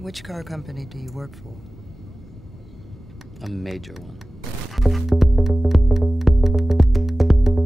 Which car company do you work for? A major one.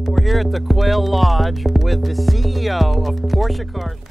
We're here at the Quail Lodge with the CEO of Porsche Cars.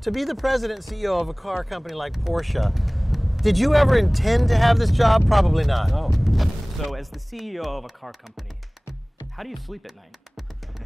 To be the president and CEO of a car company like Porsche, did you ever intend to have this job? Probably not. No. So, as the CEO of a car company, how do you sleep at night?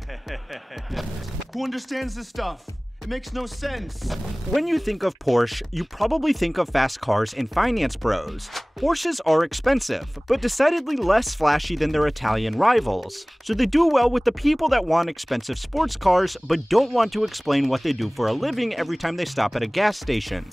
Who understands this stuff? It makes no sense. When you think of Porsche, you probably think of fast cars and finance bros. Porsches are expensive, but decidedly less flashy than their Italian rivals. So they do well with the people that want expensive sports cars, but don't want to explain what they do for a living every time they stop at a gas station.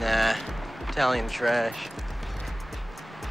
Nah, Italian trash.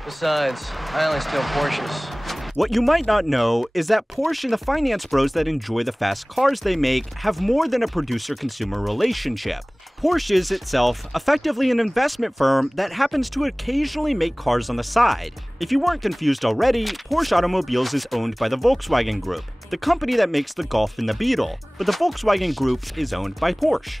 Besides, I only steal Porsches. What you might not know is that Porsche and the finance bros that enjoy the fast cars they make have more than a producer-consumer relationship. Porsche is itself effectively an investment firm that happens to occasionally make cars on the side. If you weren't confused already, Porsche Automobiles is owned by the Volkswagen Group, the company that makes the Golf and the Beetle, but the Volkswagen Group is owned by Porsche.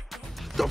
The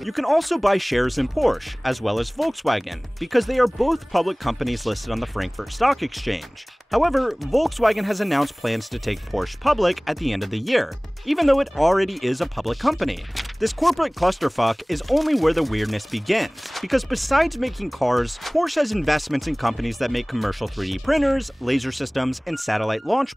you can also buy shares in Porsche, as well as Volkswagen, because they are both public companies listed on the Frankfurt Stock Exchange. However, Volkswagen has announced plans to take Porsche public at the end of the year, even though it already is a public company. This corporate clusterfuck is only where the weirdness begins, because besides making cars, Porsche has investments in companies that make commercial 3D printers, laser systems, and satellite launch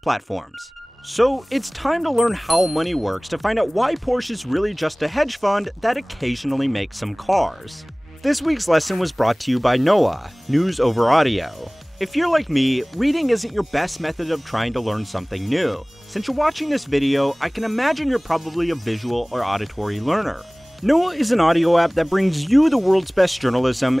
platforms. So it's time to learn how money works to find out why Porsche is really just a hedge fund that occasionally makes some cars. This week's lesson was brought to you by Noa, News Over Audio. If you're like me, reading isn't your best method of trying to learn something new. Since you're watching this video, I can imagine you're probably a visual or auditory learner. Noa is an audio app that brings you the world's best journalism,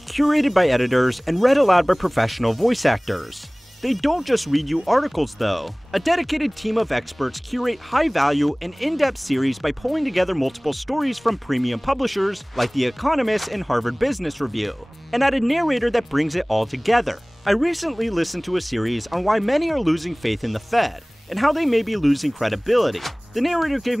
curated by editors and read aloud by professional voice actors. They don't just read you articles though. A dedicated team of experts curate high value and in-depth series by pulling together multiple stories from premium publishers like The Economist and Harvard Business Review, and add a narrator that brings it all together. I recently listened to a series on why many are losing faith in the Fed, and how they may be losing credibility. The narrator gave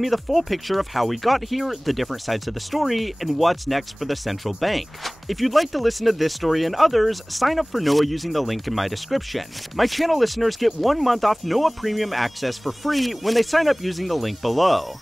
me the full picture of how we got here, the different sides of the story, and what's next for the central bank. If you'd like to listen to this story and others, sign up for Noa using the link in my description. My channel listeners get one month off Noa Premium access for free when they sign up using the link below.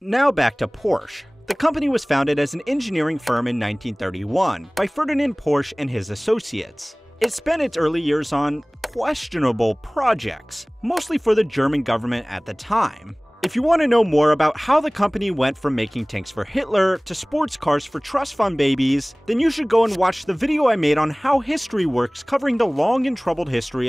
Now back to Porsche. The company was founded as an engineering firm in 1931 by Ferdinand Porsche and his associates. It spent its early years on questionable projects, mostly for the German government at the time. If you want to know more about how the company went from making tanks for Hitler to sports cars for trust fund babies, then you should go and watch the video I made on how history works covering the long and troubled history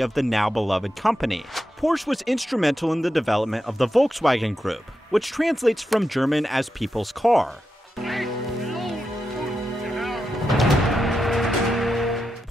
of the now beloved company. Porsche was instrumental in the development of the Volkswagen Group, which translates from German as people's car.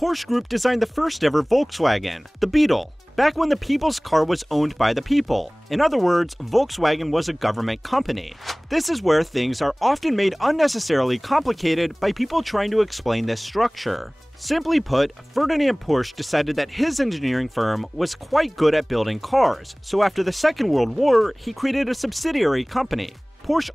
Porsche Group designed the first ever Volkswagen, the Beetle, back when the people's car was owned by the people. In other words, Volkswagen was a government company. This is where things are often made unnecessarily complicated by people trying to explain this structure. Simply put, Ferdinand Porsche decided that his engineering firm was quite good at building cars, so after the Second World War, he created a subsidiary company, Porsche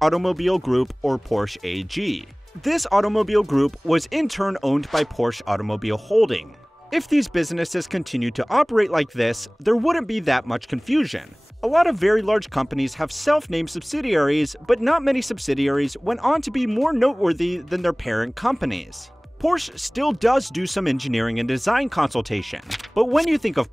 Automobile Group or Porsche AG. This automobile group was in turn owned by Porsche Automobile Holding. If these businesses continued to operate like this, there wouldn't be that much confusion. A lot of very large companies have self-named subsidiaries, but not many subsidiaries went on to be more noteworthy than their parent companies. Porsche still does do some engineering and design consultation, but when you think of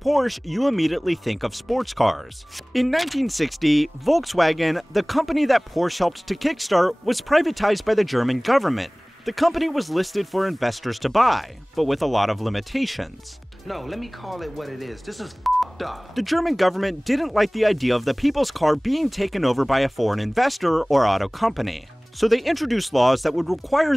Porsche, you immediately think of sports cars. In 1960, Volkswagen, the company that Porsche helped to kickstart, was privatized by the German government. The company was listed for investors to buy, but with a lot of limitations. No, let me call it what it is. This is up. The German government didn't like the idea of the people's car being taken over by a foreign investor or auto company so they introduced laws that would require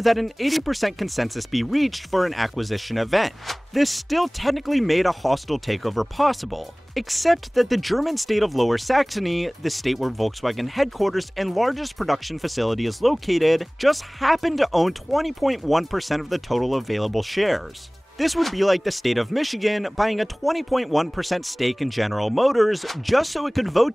that an 80% consensus be reached for an acquisition event. This still technically made a hostile takeover possible, except that the German state of Lower Saxony, the state where Volkswagen headquarters and largest production facility is located, just happened to own 20.1% of the total available shares. This would be like the state of Michigan buying a 20.1% stake in General Motors just so it could vote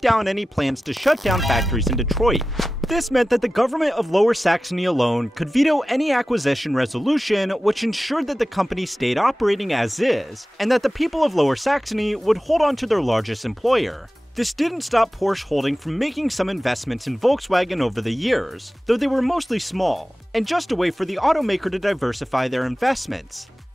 down any plans to shut down factories in Detroit. This meant that the government of Lower Saxony alone could veto any acquisition resolution which ensured that the company stayed operating as is, and that the people of Lower Saxony would hold on to their largest employer. This didn't stop Porsche Holding from making some investments in Volkswagen over the years, though they were mostly small, and just a way for the automaker to diversify their investments.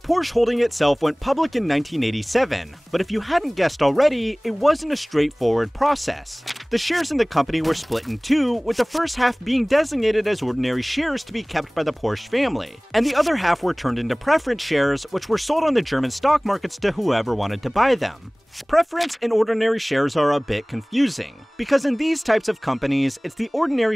Porsche Holding itself went public in 1987, but if you hadn't guessed already, it wasn't a straightforward process. The shares in the company were split in two, with the first half being designated as ordinary shares to be kept by the Porsche family, and the other half were turned into preference shares, which were sold on the German stock markets to whoever wanted to buy them. Preference and ordinary shares are a bit confusing, because in these types of companies, it's the ordinary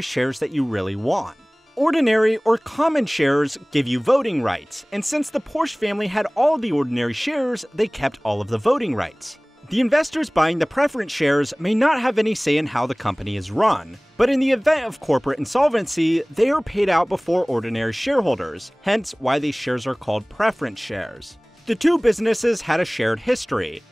shares that you really want. Ordinary or common shares give you voting rights, and since the Porsche family had all the ordinary shares, they kept all of the voting rights. The investors buying the preference shares may not have any say in how the company is run, but in the event of corporate insolvency, they are paid out before ordinary shareholders, hence why these shares are called preference shares. The two businesses had a shared history,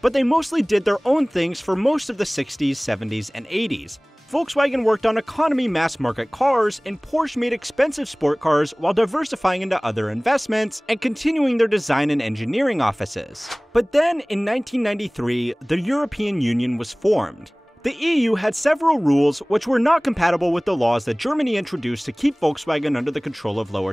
but they mostly did their own things for most of the 60s, 70s, and 80s, Volkswagen worked on economy mass market cars, and Porsche made expensive sport cars while diversifying into other investments and continuing their design and engineering offices. But then, in 1993, the European Union was formed, the EU had several rules which were not compatible with the laws that Germany introduced to keep Volkswagen under the control of Lower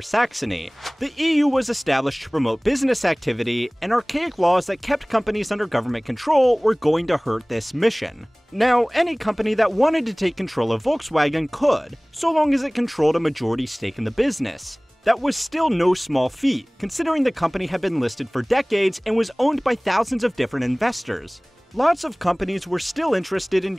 Saxony. The EU was established to promote business activity, and archaic laws that kept companies under government control were going to hurt this mission. Now, any company that wanted to take control of Volkswagen could, so long as it controlled a majority stake in the business. That was still no small feat, considering the company had been listed for decades and was owned by thousands of different investors. Lots of companies were still interested in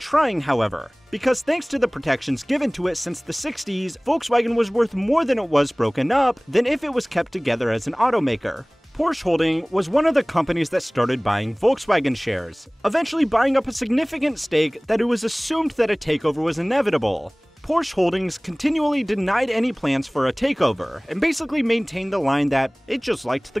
trying, however, because thanks to the protections given to it since the 60s, Volkswagen was worth more than it was broken up than if it was kept together as an automaker. Porsche Holding was one of the companies that started buying Volkswagen shares, eventually buying up a significant stake that it was assumed that a takeover was inevitable. Porsche Holdings continually denied any plans for a takeover, and basically maintained the line that it just liked the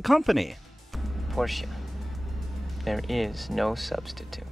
company. Porsche. There is no substitute.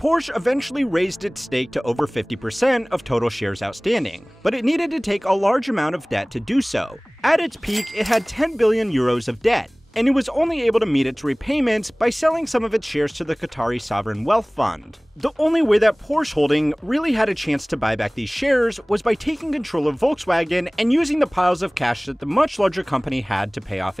Porsche eventually raised its stake to over 50% of total shares outstanding, but it needed to take a large amount of debt to do so. At its peak, it had 10 billion euros of debt, and it was only able to meet its repayments by selling some of its shares to the Qatari Sovereign Wealth Fund. The only way that Porsche Holding really had a chance to buy back these shares was by taking control of Volkswagen and using the piles of cash that the much larger company had to pay off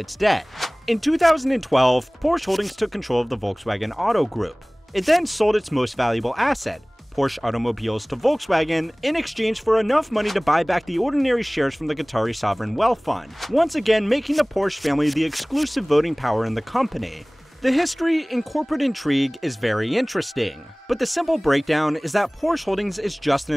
its debt. In 2012, Porsche Holdings took control of the Volkswagen Auto Group. It then sold its most valuable asset, Porsche automobiles to Volkswagen in exchange for enough money to buy back the ordinary shares from the Qatari Sovereign Wealth Fund, once again making the Porsche family the exclusive voting power in the company. The history in corporate intrigue is very interesting, but the simple breakdown is that Porsche Holdings is just an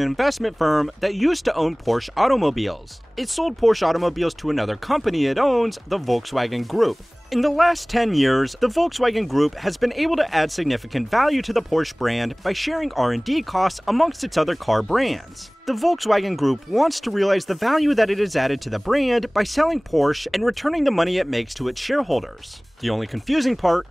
investment firm that used to own Porsche automobiles. It sold Porsche automobiles to another company it owns, the Volkswagen Group, in the last 10 years, the Volkswagen Group has been able to add significant value to the Porsche brand by sharing R&D costs amongst its other car brands. The Volkswagen Group wants to realize the value that it has added to the brand by selling Porsche and returning the money it makes to its shareholders. The only confusing part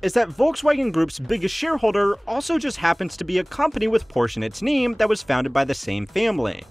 is that Volkswagen Group's biggest shareholder also just happens to be a company with Porsche in its name that was founded by the same family.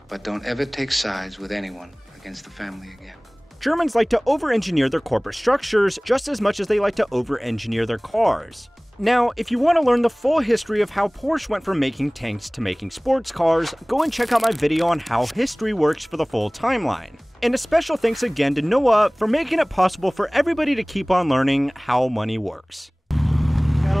But don't ever take sides with anyone against the family again. Germans like to over-engineer their corporate structures just as much as they like to over-engineer their cars. Now, if you want to learn the full history of how Porsche went from making tanks to making sports cars, go and check out my video on how history works for the full timeline. And a special thanks again to Noa for making it possible for everybody to keep on learning how money works. Got a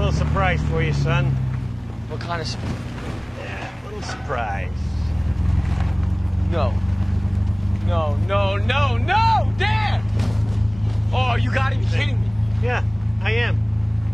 little surprise for you, son. What kind of surprise? Yeah, a little surprise. No. No, no, no, no! Dad! Oh, you gotta be kidding me. Yeah, I am.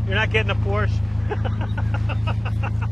You're not getting a Porsche?